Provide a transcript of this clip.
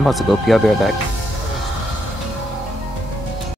I'm about to go pee. I'll be right back.